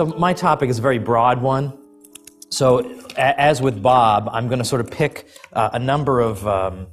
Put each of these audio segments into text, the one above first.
so my topic is a very broad one. So, as with Bob, I'm going to sort of pick uh, a number of um,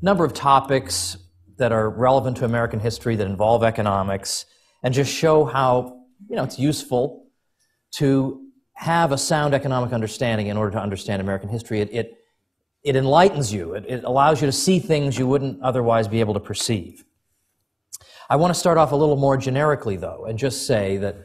number of topics that are relevant to American history that involve economics, and just show how you know it's useful to have a sound economic understanding in order to understand American history. It it, it enlightens you. It, it allows you to see things you wouldn't otherwise be able to perceive. I want to start off a little more generically, though, and just say that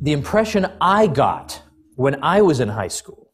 the impression I got when I was in high school,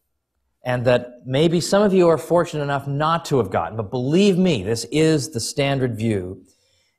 and that maybe some of you are fortunate enough not to have gotten, but believe me, this is the standard view,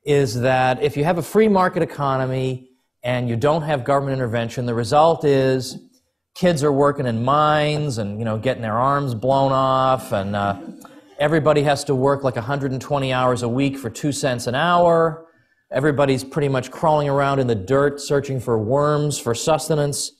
is that if you have a free market economy and you don't have government intervention, the result is kids are working in mines and you know getting their arms blown off, and uh, everybody has to work like 120 hours a week for two cents an hour. Everybody's pretty much crawling around in the dirt searching for worms for sustenance.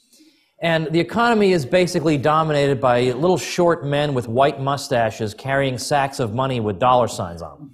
And the economy is basically dominated by little short men with white mustaches carrying sacks of money with dollar signs on them.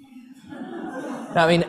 I mean,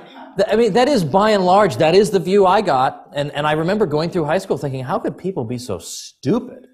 I mean, that is by and large, that is the view I got. And, and I remember going through high school thinking, how could people be so stupid?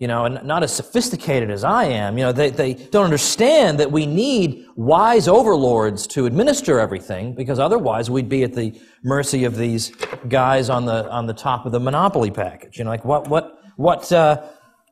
You know, and not as sophisticated as I am. You know, they, they don't understand that we need wise overlords to administer everything because otherwise we'd be at the mercy of these guys on the, on the top of the monopoly package. You know, like what, what, what, uh,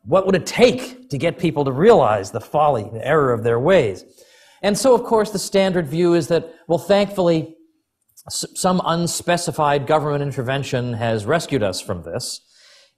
what would it take to get people to realize the folly and error of their ways? And so, of course, the standard view is that, well, thankfully, some unspecified government intervention has rescued us from this,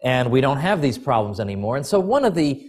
and we don't have these problems anymore. And so, one of the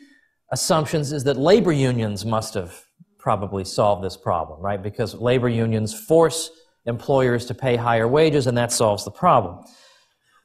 assumptions is that labor unions must have probably solved this problem, right? Because labor unions force employers to pay higher wages, and that solves the problem.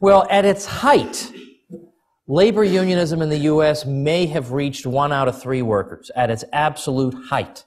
Well, at its height, labor unionism in the US may have reached one out of three workers at its absolute height.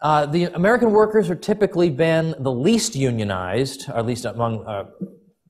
Uh, the American workers have typically been the least unionized, or at least among, uh,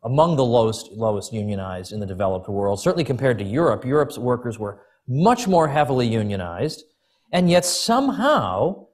among the lowest, lowest unionized in the developed world, certainly compared to Europe. Europe's workers were much more heavily unionized, and yet somehow,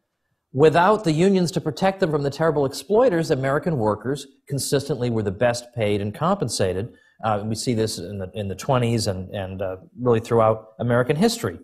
without the unions to protect them from the terrible exploiters, American workers consistently were the best paid and compensated. Uh, we see this in the, in the 20s and, and uh, really throughout American history.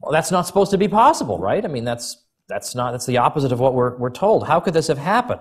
Well, that's not supposed to be possible, right? I mean, that's that's not, that's the opposite of what we're, we're told. How could this have happened?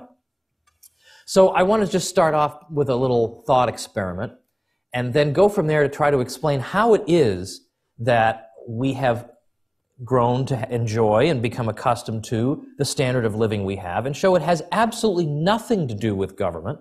So I want to just start off with a little thought experiment and then go from there to try to explain how it is that we have grown to enjoy and become accustomed to the standard of living we have and show it has absolutely nothing to do with government.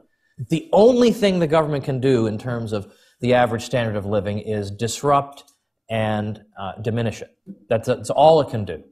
The only thing the government can do in terms of the average standard of living is disrupt and uh, diminish it. That's, that's all it can do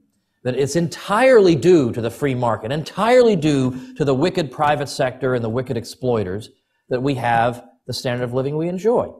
that it's entirely due to the free market, entirely due to the wicked private sector and the wicked exploiters that we have the standard of living we enjoy.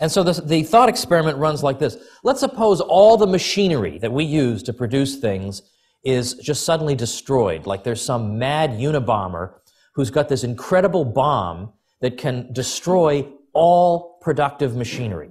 And so this, the thought experiment runs like this. Let's suppose all the machinery that we use to produce things is just suddenly destroyed, like there's some mad Unabomber who's got this incredible bomb that can destroy all productive machinery.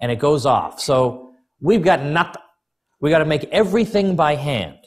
And it goes off. So we've got nothing. We got to make everything by hand.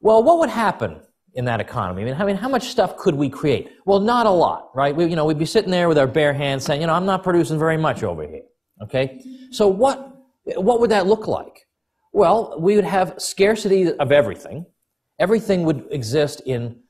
Well, what would happen in that economy? I mean, I mean, how much stuff could we create? Well, not a lot, right? We, you know, we'd be sitting there with our bare hands saying, you know, I'm not producing very much over here. Okay? So what, what would that look like? Well, we would have scarcity of everything. Everything would exist in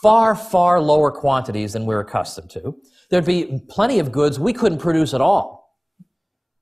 far, far lower quantities than we're accustomed to. There'd be plenty of goods we couldn't produce at all.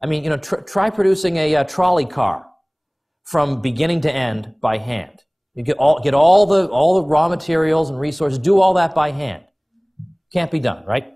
I mean, you know, tr- try producing a, a trolley car from beginning to end by hand. You get all, get all the, all the raw materials and resources, do all that by hand. Can't be done, right?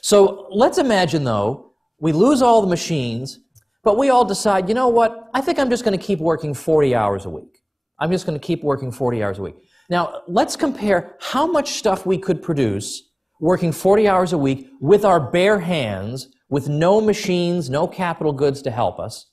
So let's imagine though, we lose all the machines, but we all decide, you know what? I think I'm just going to keep working 40 hours a week. I'm just going to keep working 40 hours a week. Now, let's compare how much stuff we could produce working 40 hours a week with our bare hands, with no machines, no capital goods to help us,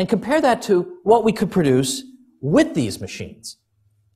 and compare that to what we could produce with these machines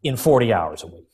in 40 hours a week.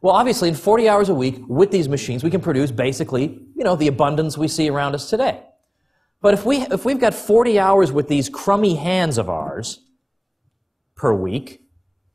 Well, obviously, in 40 hours a week with these machines, we can produce basically, you know, the abundance we see around us today. But if, we, if we've got 40 hours with these crummy hands of ours per week,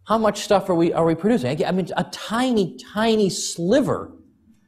how much stuff are we, are we producing? I mean, a tiny, tiny sliver,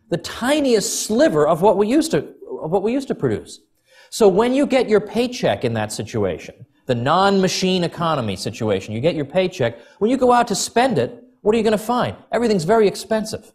the tiniest sliver of what we used to, what we used to produce. So when you get your paycheck in that situation, the non-machine economy situation, you get your paycheck, when you go out to spend it, what are you going to find? Everything's very expensive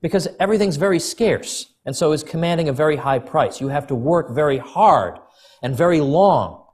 because everything's very scarce and so is commanding a very high price. You have to work very hard and very long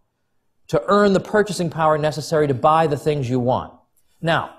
to earn the purchasing power necessary to buy the things you want. Now,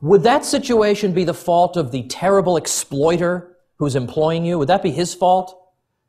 would that situation be the fault of the terrible exploiter who's employing you? Would that be his fault?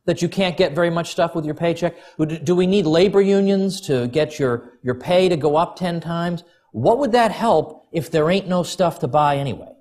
That you can't get very much stuff with your paycheck? Do we need labor unions to get your, your pay to go up 10 times? What would that help if there ain't no stuff to buy anyway?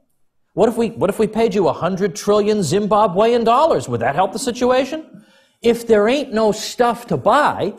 What if we, what if we paid you 100 trillion Zimbabwean dollars? Would that help the situation? If there ain't no stuff to buy,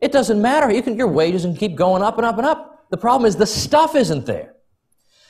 it doesn't matter. You can, your wages can keep going up and up and up. The problem is the stuff isn't there.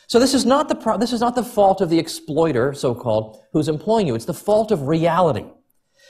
So this is not the, pro- this is not the fault of the exploiter, so-called, who's employing you. It's the fault of reality.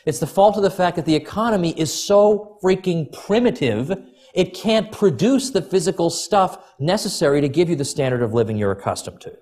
It's the fault of the fact that the economy is so freaking primitive, it can't produce the physical stuff necessary to give you the standard of living you're accustomed to.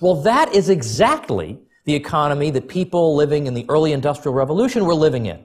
Well, that is exactly the economy that people living in the early industrial revolution were living in.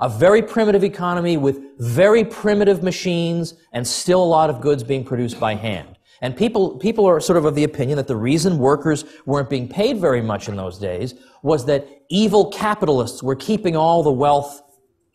A very primitive economy with very primitive machines and still a lot of goods being produced by hand. And people, people are sort of of the opinion that the reason workers weren't being paid very much in those days was that evil capitalists were keeping all the wealth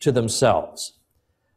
to themselves.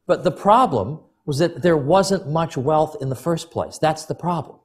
But the problem was that there wasn't much wealth in the first place. That's the problem.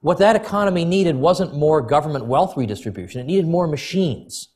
What that economy needed wasn't more government wealth redistribution. It needed more machines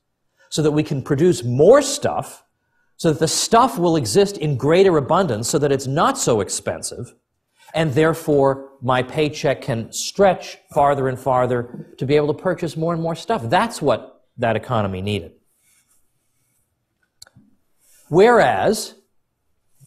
so that we can produce more stuff so that the stuff will exist in greater abundance so that it's not so expensive and therefore my paycheck can stretch farther and farther to be able to purchase more and more stuff. That's what that economy needed. Whereas,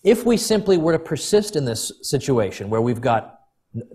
if we simply were to persist in this situation where we've got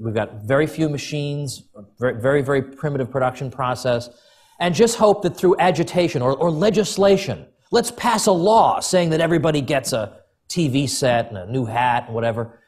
we've got very few machines, very, very, very primitive production process, and just hope that through agitation or, or legislation, let's pass a law saying that everybody gets a TV set and a new hat and whatever.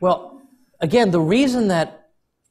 Well, Again, the reason that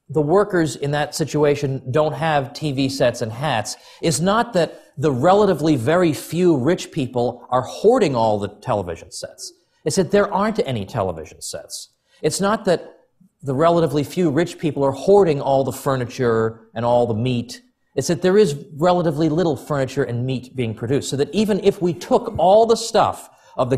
the workers in that situation don't have TV sets and hats is not that the relatively very few rich people are hoarding all the television sets. It's that there aren't any television sets. It's not that the relatively few rich people are hoarding all the furniture and all the meat. It's that there is relatively little furniture and meat being produced. So that even if we took all the stuff of the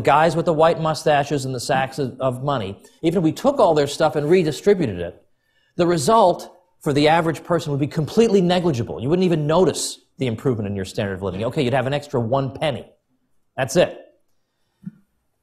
guys with the white mustaches and the sacks of money, even if we took all their stuff and redistributed it, the result for the average person would be completely negligible. You wouldn't even notice the improvement in your standard of living. Okay, you'd have an extra one penny. That's it.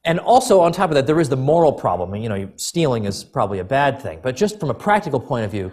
And also, on top of that, there is the moral problem. You know, stealing is probably a bad thing. But just from a practical point of view,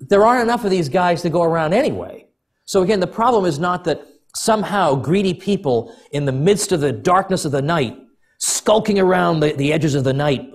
there aren't enough of these guys to go around anyway. So again, the problem is not that somehow greedy people in the midst of the darkness of the night, skulking around the, the edges of the night,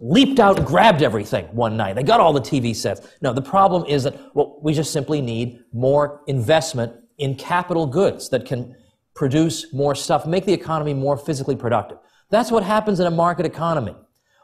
leaped out and grabbed everything one night. They got all the TV sets. No, the problem is that well, we just simply need more investment in capital goods that can produce more stuff, make the economy more physically productive. That's what happens in a market economy.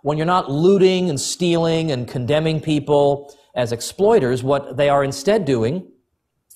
When you're not looting and stealing and condemning people as exploiters, what they are instead doing,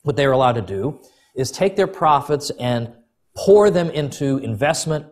what they're allowed to do, is take their profits and pour them into investment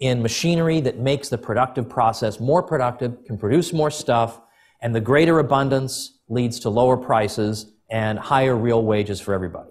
in machinery that makes the productive process more productive, can produce more stuff, and the greater abundance leads to lower prices and higher real wages for everybody.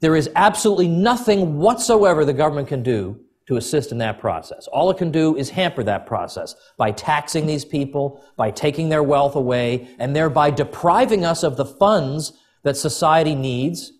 There is absolutely nothing whatsoever the government can do to assist in that process. All it can do is hamper that process by taxing these people, by taking their wealth away, and thereby depriving us of the funds that society needs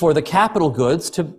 for the capital goods to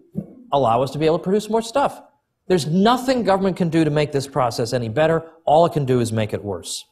allow us to be able to produce more stuff. There's nothing government can do to make this process any better. All it can do is make it worse.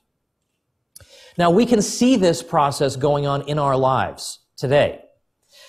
Now, we can see this process going on in our lives today.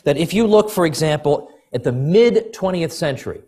That if you look, for example, at the mid 20th century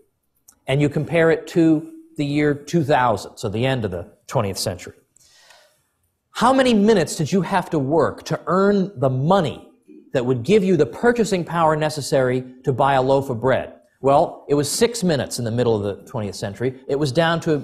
and you compare it to the year 2000, so the end of the 20th century, how many minutes did you have to work to earn the money that would give you the purchasing power necessary to buy a loaf of bread? Well, it was six minutes in the middle of the 20th century. It was down to a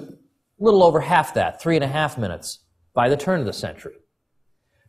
little over half that, three and a half minutes, by the turn of the century.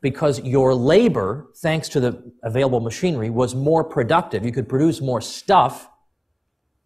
Because your labor, thanks to the available machinery, was more productive. You could produce more stuff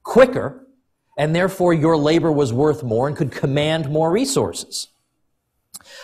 quicker, and therefore your labor was worth more and could command more resources.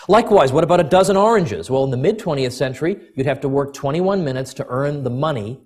Likewise, what about a dozen oranges? Well, in the mid 20th century, you'd have to work 21 minutes to earn the money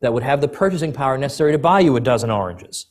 that would have the purchasing power necessary to buy you a dozen oranges.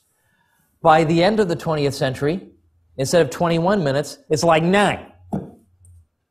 By the end of the 20th century, instead of 21 minutes, it's like nine.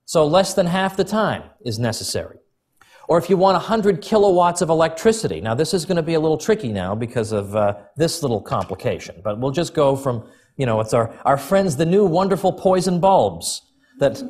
So less than half the time is necessary. Or if you want 100 kilowatts of electricity. Now, this is going to be a little tricky now because of uh, this little complication, but we'll just go from, you know, it's our, our friends, the new wonderful poison bulbs that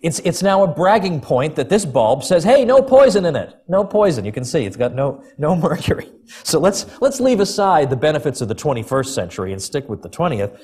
it's, it's now a bragging point that this bulb says, hey, no poison in it. No poison. You can see it's got no, no mercury. So let's, let's leave aside the benefits of the 21st century and stick with the 20th.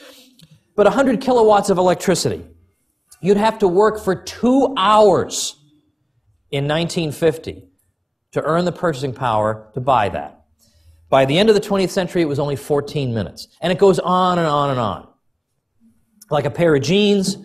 But 100 kilowatts of electricity. You'd have to work for two hours in 1950 to earn the purchasing power to buy that. By the end of the 20th century, it was only 14 minutes. And it goes on and on and on. Like a pair of jeans,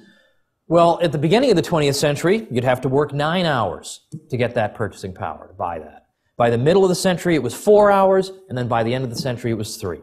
well, at the beginning of the 20th century, you'd have to work nine hours to get that purchasing power, to buy that. By the middle of the century, it was four hours, and then by the end of the century, it was three.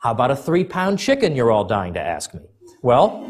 How about a three pound chicken, you're all dying to ask me? Well,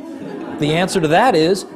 the answer to that is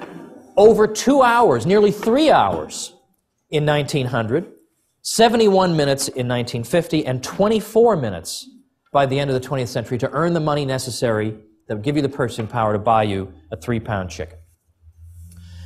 over two hours, nearly three hours in 1900, 71 minutes in 1950, and 24 minutes by the end of the 20th century to earn the money necessary that would give you the purchasing power to buy you a three pound chicken.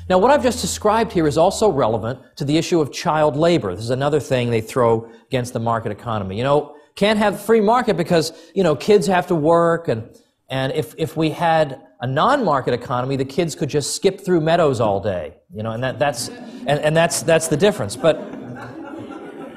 Now, what I've just described here is also relevant to the issue of child labor. This is another thing they throw against the market economy. You know, can't have free market because, you know, kids have to work and, and if, if we had a non-market economy, the kids could just skip through meadows all day, you know, and that, that's, and, and that's, that's the difference. But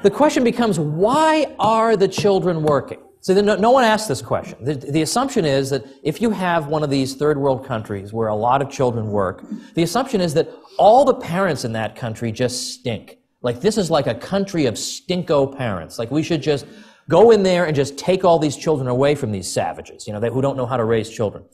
the question becomes, why are the children working? So no, no, one asked this question. The, the, assumption is that if you have one of these third world countries where a lot of children work, the assumption is that all the parents in that country just stink. Like this is like a country of stinko parents. Like we should just go in there and just take all these children away from these savages, you know, they, who don't know how to raise children.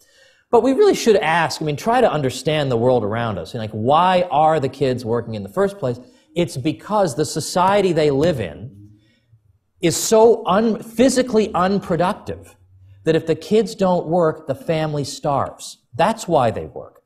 But we really should ask, I mean, try to understand the world around us. Like, why are the kids working in the first place? It's because the society they live in is so un- physically unproductive that if the kids don't work, the family starves. That's why they work.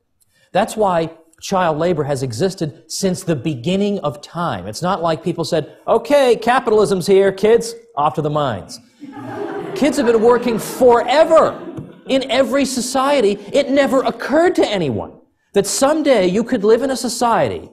That's why child labor has existed since the beginning of time. It's not like people said, okay, capitalism's here, kids, off to the mines. kids have been working forever in every society. It never occurred to anyone that someday you could live in a society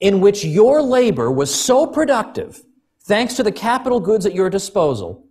in which your labor was so productive thanks to the capital goods at your disposal,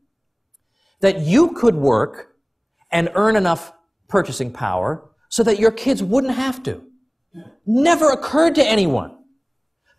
that you could work and earn enough purchasing power so that your kids wouldn't have to. Never occurred to anyone.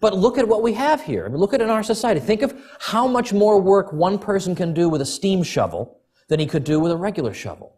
But look at what we have here. I mean, look at it in our society. Think of how much more work one person can do with a steam shovel than he could do with a regular shovel.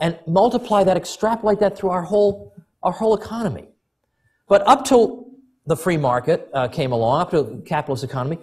And multiply that, extrapolate that through our whole, our whole economy. But up till the free market uh, came along, up to the capitalist economy,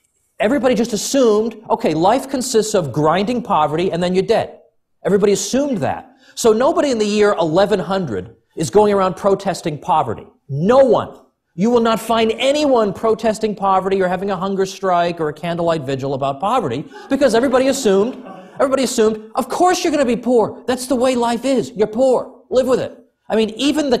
everybody just assumed, okay, life consists of grinding poverty and then you're dead. Everybody assumed that. So nobody in the year 1100 is going around protesting poverty. No one. You will not find anyone protesting poverty or having a hunger strike or a candlelight vigil about poverty because everybody assumed, everybody assumed, of course you're going to be poor. That's the way life is. You're poor. Live with it. I mean, even the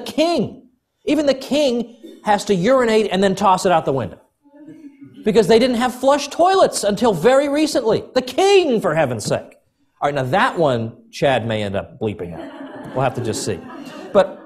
king, even the king has to urinate and then toss it out the window because they didn't have flush toilets until very recently. The king, for heaven's sake. All right, now that one Chad may end up bleeping out. We'll have to just see. But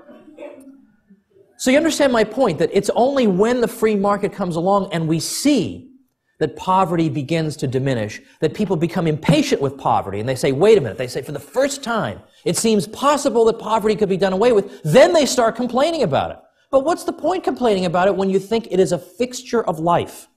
so you understand my point that it's only when the free market comes along and we see that poverty begins to diminish, that people become impatient with poverty and they say, wait a minute, they say, for the first time, it seems possible that poverty could be done away with. Then they start complaining about it. But what's the point complaining about it when you think it is a fixture of life?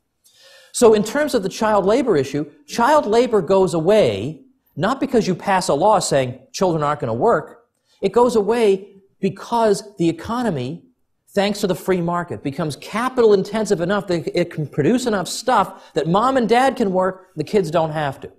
So, in terms of the child labor issue, child labor goes away not because you pass a law saying children aren't going to work. It goes away because the economy, thanks to the free market, becomes capital intensive enough that it can produce enough stuff that mom and dad can work, the kids don't have to.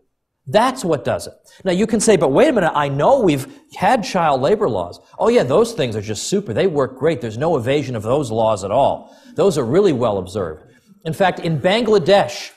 That's what does it. Now you can say, but wait a minute, I know we've had child labor laws. Oh yeah, those things are just super. They work great. There's no evasion of those laws at all. Those are really well observed. In fact, in Bangladesh,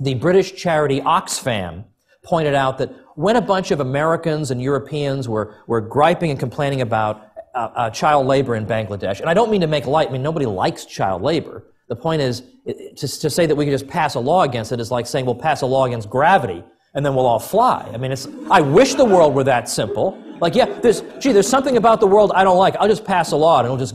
the British charity Oxfam pointed out that when a bunch of Americans and Europeans were, were griping and complaining about uh, uh, child labor in Bangladesh, and I don't mean to make light, I mean, nobody likes child labor. The point is, to, to say that we can just pass a law against it is like saying we'll pass a law against gravity and then we'll all fly. I mean, it's, I wish the world were that simple. Like, yeah, there's, gee, there's something about the world I don't like. I'll just pass a law and it'll just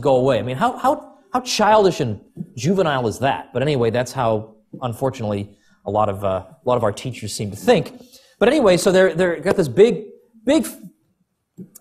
go away. I mean, how, how, how childish and juvenile is that? But anyway, that's how, unfortunately, a lot of, uh, a lot of our teachers seem to think. But anyway, so they're, they're got this big, big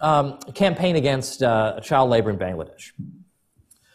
um, campaign against uh, child labor in Bangladesh.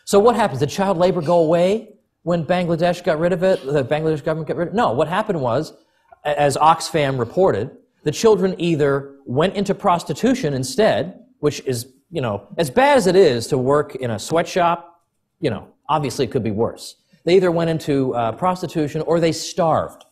So what happens? Did child labor go away when Bangladesh got rid of it? The Bangladesh government got rid of it? No. What happened was, as Oxfam reported, the children either went into prostitution instead, which is, you know, as bad as it is to work in a sweatshop, you know, obviously it could be worse. They either went into uh, prostitution or they starved.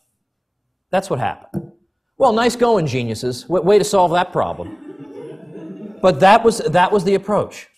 That's what happened. Well, nice going, geniuses. way to solve that problem. But that was, that was the approach.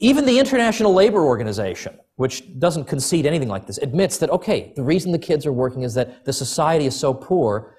Even the International Labor Organization, which doesn't concede anything like this, admits that, okay, the reason the kids are working is that the society is so poor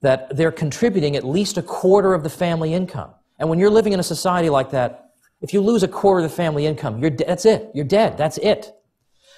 that they're contributing at least a quarter of the family income. And when you're living in a society like that, if you lose a quarter of the family income, you're de- that's it. You're dead. That's it.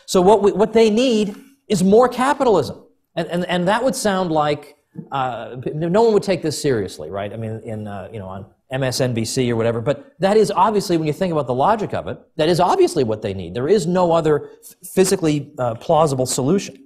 So what, we, what they need is more capitalism. And, and, and that would sound like uh, no one would take this seriously, right? I mean, in, uh, you know, on MSNBC or whatever. But that is obviously, when you think about the logic of it, that is obviously what they need. There is no other physically uh, plausible solution.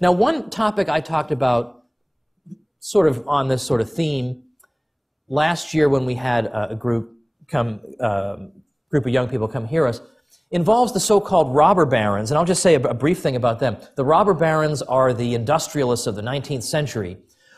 Now, one topic I talked about sort of on this sort of theme. Last year, when we had a group come, uh, group of young people come hear us, involves the so-called robber barons, and I'll just say a, a brief thing about them. The robber barons are the industrialists of the 19th century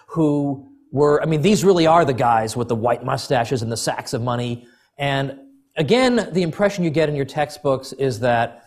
who were, I mean, these really are the guys with the white mustaches and the sacks of money. And again, the impression you get in your textbooks is that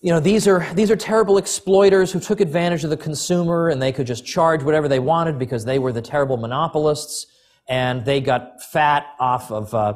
you know, these are, these are terrible exploiters who took advantage of the consumer and they could just charge whatever they wanted because they were the terrible monopolists and they got fat off of uh,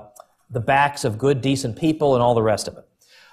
the backs of good, decent people and all the rest of it.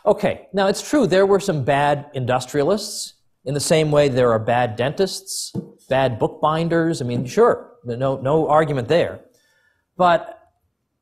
Okay, now it's true, there were some bad industrialists in the same way there are bad dentists, bad bookbinders. I mean, sure, no, no argument there. But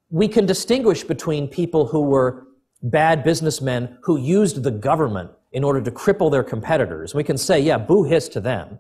we can distinguish between people who were bad businessmen who used the government in order to cripple their competitors. We can say, yeah, boo hiss to them.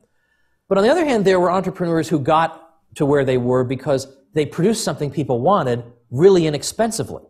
But on the other hand, there were entrepreneurs who got to where they were because they produced something people wanted really inexpensively.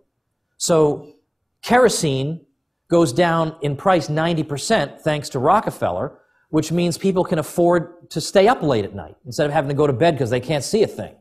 So kerosene goes down in price 90% thanks to Rockefeller, which means people can afford to stay up late at night instead of having to go to bed because they can't see a thing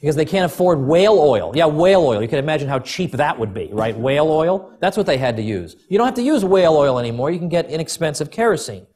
because they can't afford whale oil. Yeah, whale oil. You can imagine how cheap that would be, right? Whale oil. That's what they had to use. You don't have to use whale oil anymore. You can get inexpensive kerosene.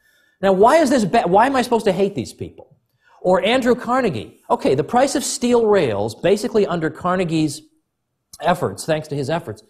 Now, why is this bad? Why am I supposed to hate these people? Or Andrew Carnegie. Okay, the price of steel rails, basically under Carnegie's efforts, thanks to his efforts,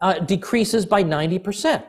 uh, decreases by 90%.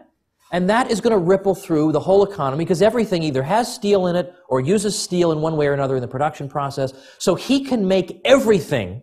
And that is going to ripple through the whole economy because everything either has steel in it or uses steel in one way or another in the production process. So he can make everything,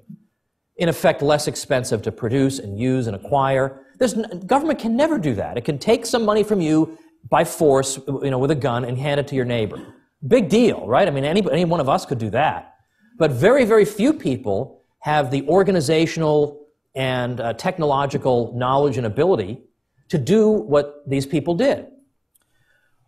in effect, less expensive to produce and use and acquire. There's, government can never do that. It can take some money from you by force, you know, with a gun and hand it to your neighbor. Big deal, right? I mean, any, any one of us could do that. But very, very few people have the organizational and uh, technological knowledge and ability to do what these people did.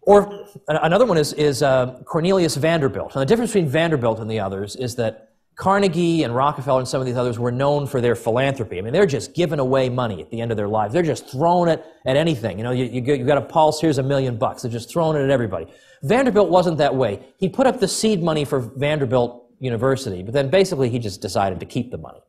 Or another one is, is uh, Cornelius Vanderbilt. And the difference between Vanderbilt and the others is that Carnegie and Rockefeller and some of these others were known for their philanthropy. I mean, they're just giving away money at the end of their lives. They're just throwing it at anything. You know, you, you, you got a pulse, here's a million bucks. They're just throwing it at everybody. Vanderbilt wasn't that way. He put up the seed money for Vanderbilt University, but then basically he just decided to keep the money.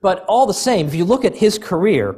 But all the same, if you look at his career,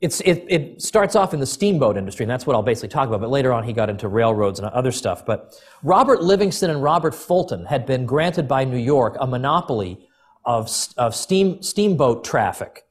it, it starts off in the steamboat industry, and that's what I'll basically talk about. But later on, he got into railroads and other stuff. But Robert Livingston and Robert Fulton had been granted by New York a monopoly of, of steam, steamboat traffic.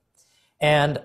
And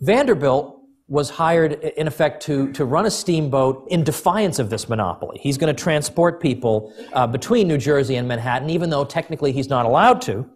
Vanderbilt was hired, in effect, to, to run a steamboat in defiance of this monopoly. He's going to transport people uh, between New Jersey and Manhattan, even though technically he's not allowed to.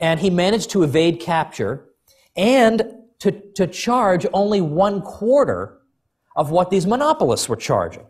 And he managed to evade capture and to, to charge only one quarter of what these monopolists were charging.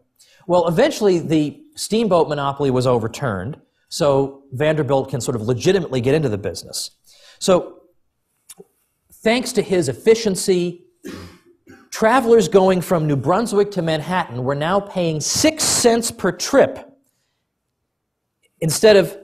Well, eventually the steamboat monopoly was overturned, so Vanderbilt can sort of legitimately get into the business. So, thanks to his efficiency, travelers going from New Brunswick to Manhattan were now paying six cents per trip instead of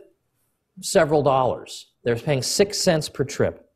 several dollars. They're paying six cents per trip.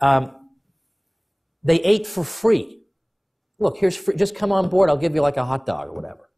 Um, they ate for free. Look, here's free. Just come on board. I'll give you like a hot dog or whatever.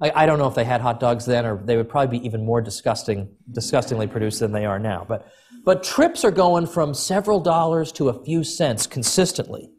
I, I don't know if they had hot dogs then, or they would probably be even more disgusting, disgustingly produced than they are now. But, but trips are going from several dollars to a few cents consistently.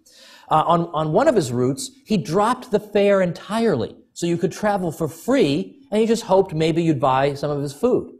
Uh, on, on one of his routes, he dropped the fare entirely, so you could travel for free, and he just hoped maybe you'd buy some of his food.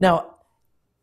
Now,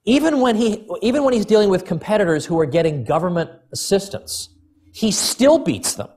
even when, he, even when he's dealing with competitors who are getting government assistance, he still beats them.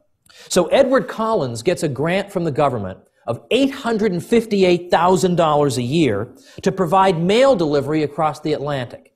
So Edward Collins gets a grant from the government of $858,000 a year to provide mail delivery across the Atlantic.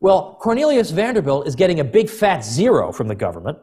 Well, Cornelius Vanderbilt is getting a big fat zero from the government,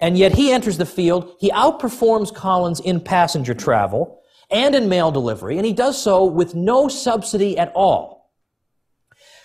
and yet he enters the field. He outperforms Collins in passenger travel and in mail delivery, and he does so with no subsidy at all.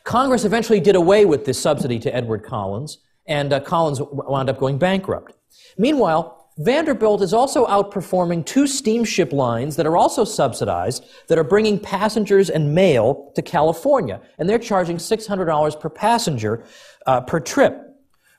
Congress eventually did away with this subsidy to Edward Collins, and uh, Collins wound up going bankrupt. Meanwhile, Vanderbilt is also outperforming two steamship lines that are also subsidized that are bringing passengers and mail to California, and they're charging $600 per passenger uh, per trip.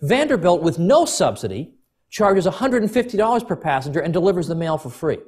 Vanderbilt, with no subsidy, charges $150 per passenger and delivers the mail for free.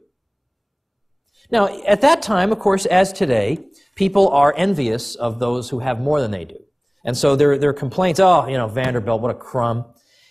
Now, at that time, of course, as today, people are envious of those who have more than they do. And so there are complaints, oh, you know, Vanderbilt, what a crumb.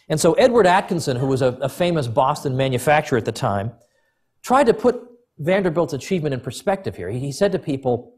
And so Edward Atkinson, who was a, a famous Boston manufacturer at the time, tried to put Vanderbilt's achievement in perspective here. He, he said to people,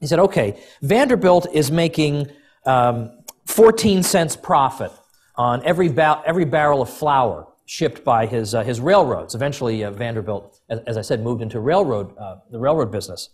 he said, okay, Vanderbilt is making um, 14 cents profit on every, ba- every barrel of flour shipped by his, uh, his railroads. Eventually, uh, Vanderbilt, as, I said, moved into railroad, uh, the railroad business.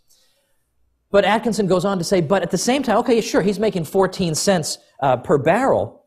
But Atkinson goes on to say, but at the same time, okay, sure, he's making 14 cents uh, per barrel,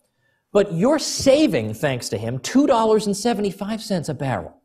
but you're saving, thanks to him, $2.75 a barrel.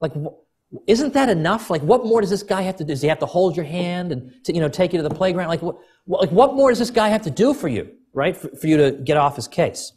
Like, isn't that enough? Like, what more does this guy have to do? Does he have to hold your hand and, to, you know, take you to the playground? Like, what, like, what more does this guy have to do for you, right? For, for you to get off his case.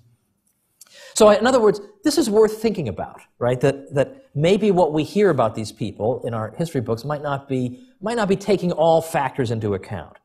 So, in other words, this is worth thinking about, right? That, that maybe what we hear about these people in our history books might not be, might not be taking all factors into account.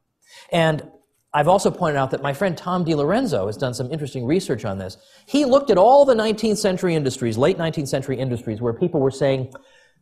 And I've also pointed out that my friend Tom DiLorenzo has done some interesting research on this. He looked at all the 19th century industries, late 19th century industries, where people were saying,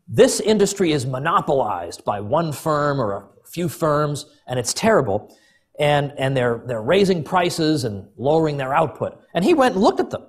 this industry is monopolized by one firm or a few firms, and it's terrible. And, and they're, they're raising prices and lowering their output. And he went and looked at them.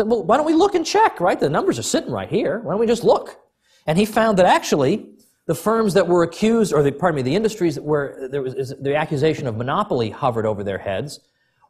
Said, well, why don't we look and check, right? The numbers are sitting right here. Why don't we just look? And he found that actually the firms that were accused, or the, pardon me, the industries where there was the accusation of monopoly hovered over their heads,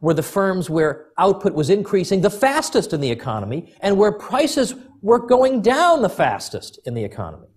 were the firms where output was increasing the fastest in the economy and where prices were going down the fastest in the economy.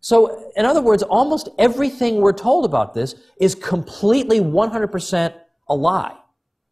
So, in other words, almost everything we're told about this is completely 100% a lie.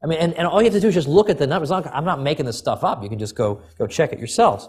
I mean, and, and all you have to do is just look at the numbers. I'm not making this stuff up. You can just go, go check it yourselves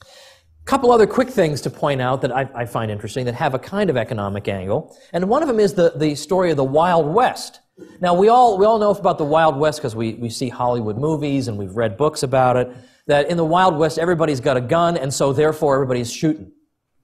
A couple other quick things to point out that I, I, find interesting that have a kind of economic angle. And one of them is the, the story of the Wild West. Now, we all, we all know about the Wild West because we, we see Hollywood movies and we've read books about it. That in the Wild West, everybody's got a gun, and so therefore everybody's shooting.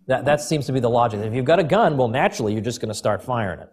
That, that seems to be the logic. If you've got a gun, well, naturally, you're just going to start firing it.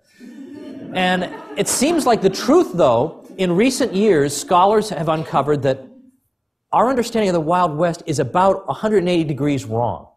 And it seems like the truth, though, in recent years, scholars have uncovered that our understanding of the Wild West is about 180 degrees wrong.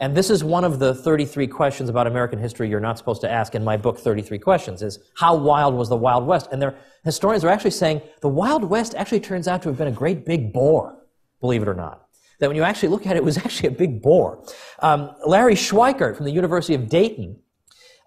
And this is one of the 33 questions about American history you're not supposed to ask in my book, 33 Questions, is how wild was the Wild West? And their historians are actually saying the Wild West actually turns out to have been a great big bore, believe it or not. That when you actually look at it, it was actually a big bore. Um, Larry Schweikart from the University of Dayton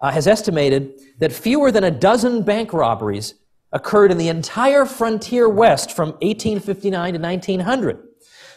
uh, has estimated that fewer than a dozen bank robberies occurred in the entire frontier west from 1859 to 1900.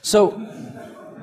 So,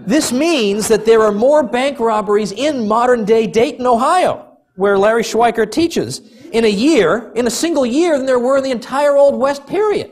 this means that there are more bank robberies in modern day Dayton, Ohio, where Larry Schweikart teaches, in a year, in a single year, than there were in the entire Old West period.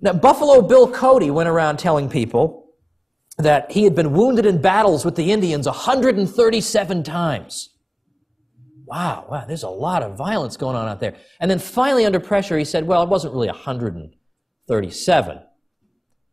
Now, Buffalo Bill Cody went around telling people that he had been wounded in battles with the Indians 137 times. Wow, wow, there's a lot of violence going on out there. And then finally, under pressure, he said, well, it wasn't really 137.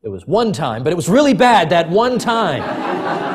It was one time, but it was really bad that one time.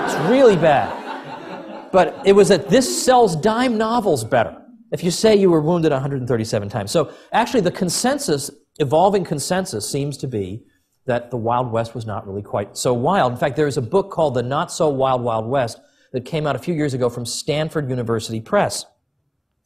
it's really bad. But it was that this sells dime novels better if you say you were wounded 137 times. So actually, the consensus, evolving consensus, seems to be that the Wild West was not really quite so wild. In fact, there's a book called The Not So Wild Wild West that came out a few years ago from Stanford University Press,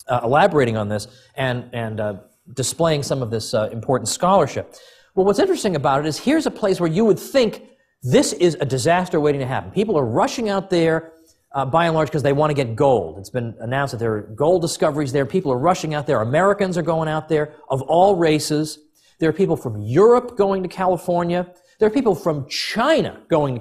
elaborating on this and, and uh, displaying some of this uh, important scholarship. Well, what's interesting about it is here's a place where you would think this is a disaster waiting to happen. People are rushing out there uh, by and large because they want to get gold. It's been announced that there are gold discoveries there. People are rushing out there. Americans are going out there of all races. There are people from Europe going to California. There are people from China going to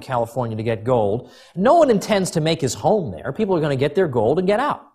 California to get gold. No one intends to make his home there. People are going to get their gold and get out.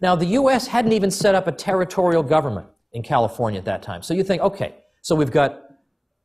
Now, the U.S. hadn't even set up a territorial government in California at that time. So you think, okay, so we've got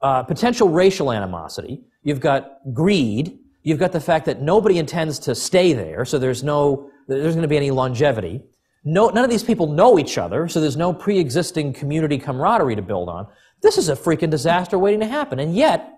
uh, potential racial animosity, you've got greed, you've got the fact that nobody intends to stay there, so there's no, there's going to be any longevity. No, none of these people know each other, so there's no pre-existing community camaraderie to build on. This is a freaking disaster waiting to happen. And yet,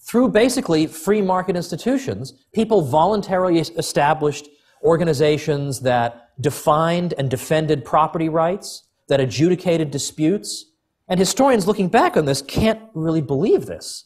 through basically free market institutions, people voluntarily established organizations that defined and defended property rights, that adjudicated disputes. And historians looking back on this can't really believe this.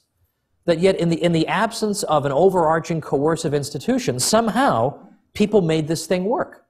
That yet, in the, in the absence of an overarching coercive institution, somehow people made this thing work.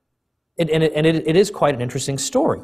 and, it, and it, it is quite an interesting story.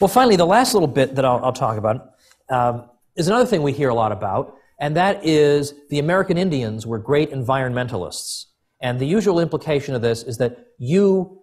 Well, finally, the last little bit that I'll, I'll talk about um, is another thing we hear a lot about, and that is the American Indians were great environmentalists. And the usual implication of this is that you,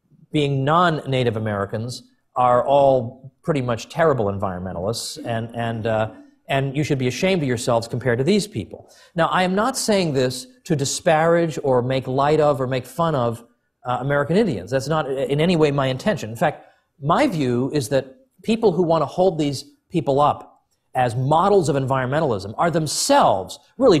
being non Native Americans, are all pretty much terrible environmentalists, and, and, uh, and you should be ashamed of yourselves compared to these people. Now, I am not saying this to disparage or make light of or make fun of uh, American Indians. That's not in any way my intention. In fact, my view is that people who want to hold these people up as models of environmentalism are themselves really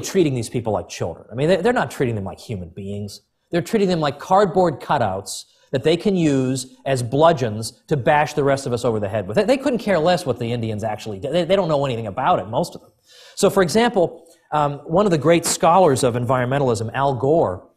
treating these people like children. I mean, they're not treating them like human beings. They're treating them like cardboard cutouts that they can use as bludgeons to bash the rest of us over the head with. They couldn't care less what the Indians actually did. They don't know anything about it, most of them. So, for example, um, one of the great scholars of environmentalism, Al Gore,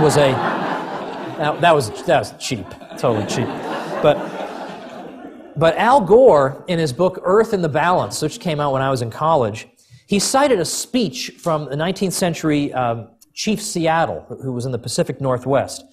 was a. Now, that was that was cheap, totally cheap, but but Al Gore, in his book Earth in the Balance, which came out when I was in college, he cited a speech from the 19th century um, Chief Seattle, who was in the Pacific Northwest.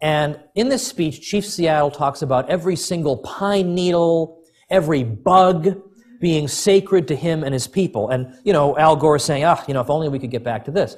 And in this speech, Chief Seattle talks about every single pine needle, every bug being sacred to him and his people. And, you know, Al Gore saying, ah, you know, if only we could get back to this.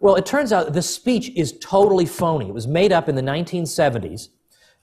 Well, it turns out this speech is totally phony. It was made up in the 1970s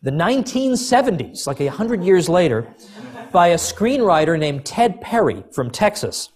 the 1970s, like a hundred years later, by a screenwriter named Ted Perry from Texas.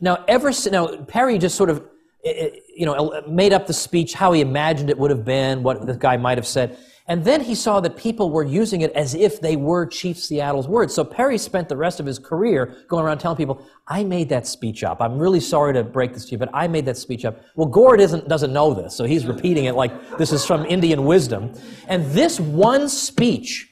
Now, ever now Perry just sort of, eh, eh, you know, made up the speech how he imagined it would have been, what the guy might have said. And then he saw that people were using it as if they were Chief Seattle's words. So Perry spent the rest of his career going around telling people, I made that speech up. I'm really sorry to break this to you, but I made that speech up. Well, Gore doesn't, doesn't know this, so he's repeating it like this is from Indian wisdom. And this one speech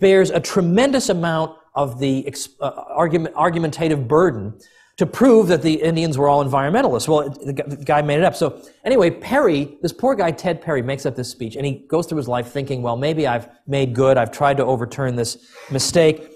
bears a tremendous amount of the uh, argument, argumentative burden to prove that the Indians were all environmentalists. Well, the guy made it up. So anyway, Perry, this poor guy Ted Perry, makes up this speech, and he goes through his life thinking, well, maybe I've made good. I've tried to overturn this mistake.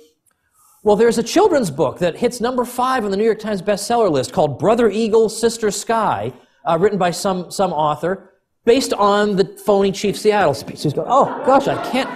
Well, there's a children's book that hits number five on the New York Times bestseller list called Brother Eagle, Sister Sky, uh, written by some, some author, based on the phony Chief Seattle speech. He's going, oh, gosh, I can't.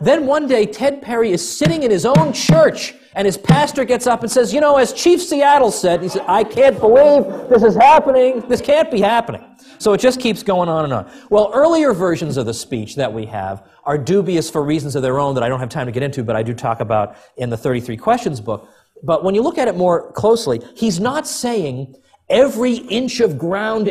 Then one day, Ted Perry is sitting in his own church and his pastor gets up and says, You know, as Chief Seattle said, he said, I can't believe this is happening. This can't be happening. So it just keeps going on and on. Well, earlier versions of the speech that we have are dubious for reasons of their own that I don't have time to get into, but I do talk about in the 33 Questions book. But when you look at it more closely, he's not saying every inch of ground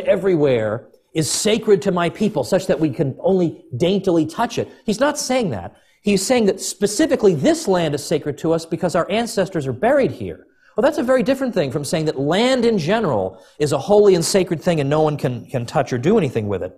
everywhere is sacred to my people, such that we can only daintily touch it. He's not saying that. He's saying that specifically this land is sacred to us because our ancestors are buried here. Well, that's a very different thing from saying that land in general is a holy and sacred thing and no one can, can touch or do anything with it.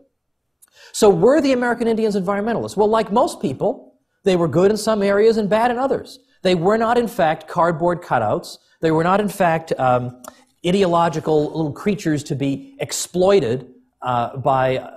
So were the American Indians environmentalists? Well, like most people, They were good in some areas and bad in others. They were not, in fact, cardboard cutouts. They were not, in fact, um, ideological little creatures to be exploited uh, by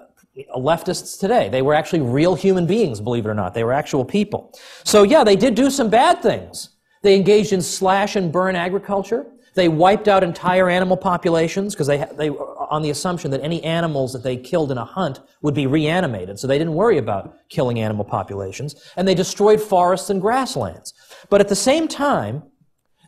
leftists today. They were actually real human beings, believe it or not. They were actual people. So, yeah, they did do some bad things. They engaged in slash and burn agriculture. They wiped out entire animal populations because they, they on the assumption that any animals that they killed in a hunt would be reanimated. So they didn't worry about killing animal populations. And they destroyed forests and grasslands. But at the same time,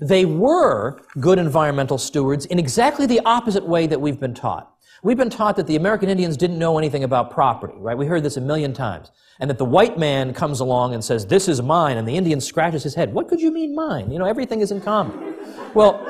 they were good environmental stewards in exactly the opposite way that we've been taught. We've been taught that the American Indians didn't know anything about property, right? We heard this a million times. And that the white man comes along and says, this is mine, and the Indian scratches his head. What could you mean mine? You know, everything is in common. Well,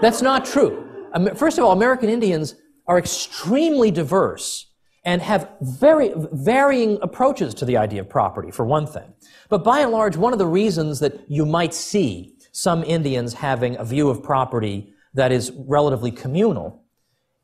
that's not true. First of all, American Indians are extremely diverse and have very varying approaches to the idea of property, for one thing. But by and large, one of the reasons that you might see some Indians having a view of property that is relatively communal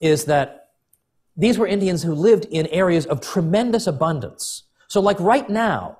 is that these were Indians who lived in areas of tremendous abundance. So, like right now,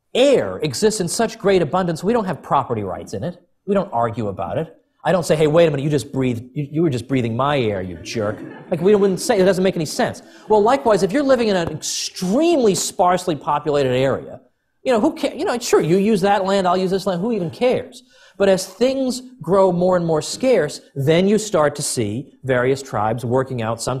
air exists in such great abundance, we don't have property rights in it. We don't argue about it. I don't say, hey, wait a minute, you just breathed, you, you were just breathing my air, you jerk. Like, we wouldn't say, it doesn't make any sense. Well, likewise, if you're living in an extremely sparsely populated area, you know, who cares? You know, sure, you use that land, I'll use this land, who even cares? But as things grow more and more scarce, then you start to see various tribes working out some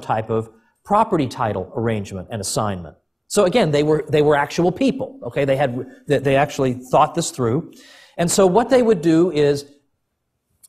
type of property title arrangement and assignment. So again, they were, they were actual people, okay? They had, they actually thought this through. And so what they would do is,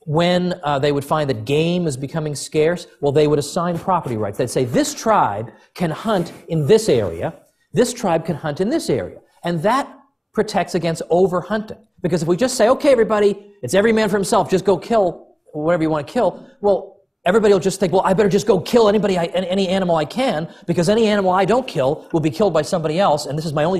when uh, they would find that game is becoming scarce, well, they would assign property rights. They'd say, this tribe can hunt in this area, this tribe can hunt in this area. And that protects against overhunting. Because if we just say, okay, everybody, it's every man for himself, just go kill whatever you want to kill, well, everybody will just think, well, I better just go kill anybody, I, any animal I can, because any animal I don't kill will be killed by somebody else, and this is my only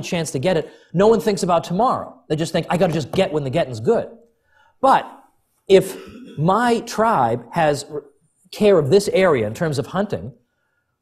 chance to get it. No one thinks about tomorrow. They just think, I gotta just get when the getting's good. But if my tribe has care of this area in terms of hunting,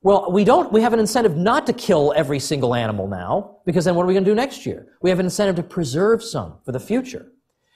well, we don't, we have an incentive not to kill every single animal now, because then what are we going to do next year? We have an incentive to preserve some for the future.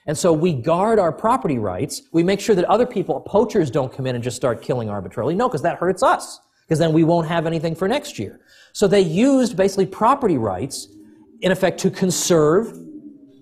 And so we guard our property rights. We make sure that other people, poachers don't come in and just start killing arbitrarily. No, because that hurts us, because then we won't have anything for next year. So they used basically property rights, in effect, to conserve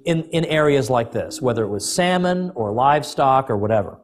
in, in areas like this, whether it was salmon or livestock or whatever.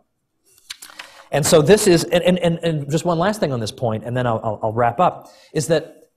And so this is, and, and, and just one last thing on this point, and then I'll, I'll, wrap up, is that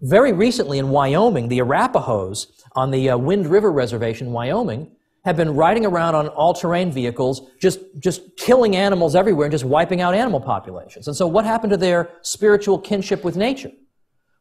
very recently in Wyoming, the Arapahoes on the uh, Wind River Reservation in Wyoming have been riding around on all-terrain vehicles, just, just killing animals everywhere and just wiping out animal populations. And so what happened to their spiritual kinship with nature?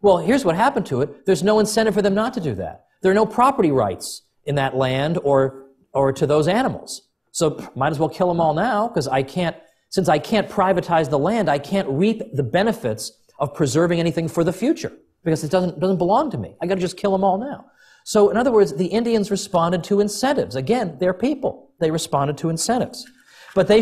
Well, here's what happened to it. There's no incentive for them not to do that. There are no property rights in that land or, or to those animals. So might as well kill them all now because I can't since I can't privatize the land, I can't reap the benefits of preserving anything for the future because it doesn't, doesn't belong to me. I got to just kill them all now. So, in other words, the Indians responded to incentives. Again, they're people. They responded to incentives. But they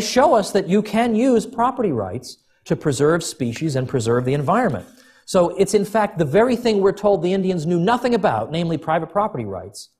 show us that you can use property rights to preserve species and preserve the environment. So it's in fact the very thing we're told the Indians knew nothing about, namely private property rights.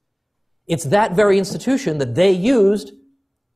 It's that very institution that they used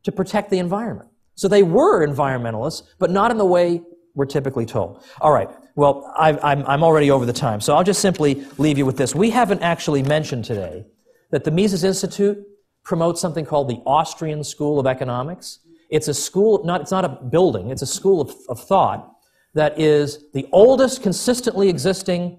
to protect the environment. So they were environmentalists, but not in the way we're typically told. All right. Well, i am I'm already over the time, so I'll just simply leave you with this. We haven't actually mentioned today that the Mises Institute promotes something called the Austrian School of Economics. It's a school, not, it's not a building, it's a school of, of thought that is the oldest consistently existing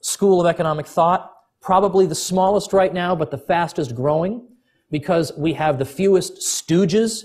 school of economic thought, probably the smallest right now, but the fastest growing, because we have the fewest stooges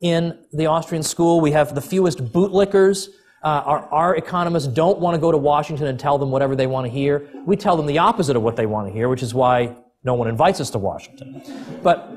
in the Austrian school. We have the fewest bootlickers. Uh, our, our, economists don't want to go to Washington and tell them whatever they want to hear. We tell them the opposite of what they want to hear, which is why no one invites us to Washington. But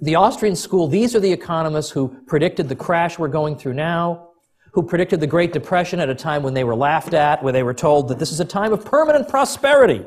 the Austrian school, these are the economists who predicted the crash we're going through now, who predicted the Great Depression at a time when they were laughed at, where they were told that this is a time of permanent prosperity.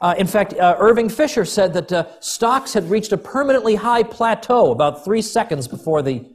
Uh, in fact, uh, Irving Fisher said that uh, stocks had reached a permanently high plateau about three seconds before the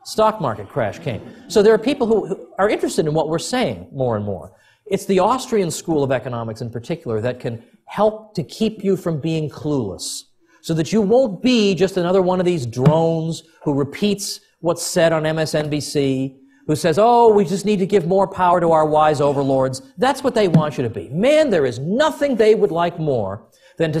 stock market crash came. So there are people who, who are interested in what we're saying more and more. It's the Austrian school of economics in particular that can help to keep you from being clueless. so that you won't be just another one of these drones who repeats what's said on MSNBC, who says, oh, we just need to give more power to our wise overlords. That's what they want you to be. Man, there is nothing they would like more than to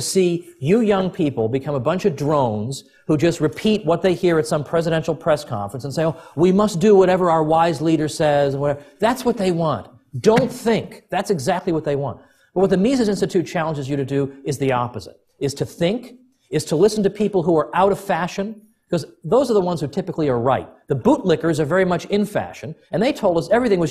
see you young people become a bunch of drones who just repeat what they hear at some presidential press conference and say, oh, we must do whatever our wise leader says. And whatever. That's what they want. Don't think. That's exactly what they want. But what the Mises Institute challenges you to do is the opposite, is to think, is to listen to people who are out of fashion, because those are the ones who typically are right. The bootlickers are very much in fashion, and they told us everything was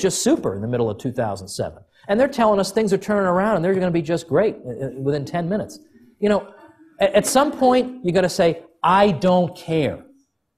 just super in the middle of 2007. And they're telling us things are turning around and they're going to be just great uh, uh, within 10 minutes. You know, at some point, you got to say, I don't care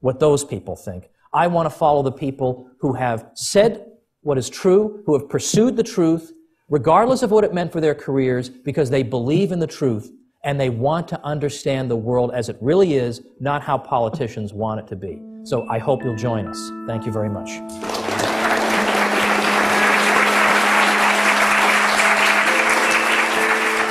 what those people think. I want to follow the people who have said what is true, who have pursued the truth, regardless of what it meant for their careers, because they believe in the truth and they want to understand the world as it really is, not how politicians want it to be. So I hope you'll join us. Thank you very much.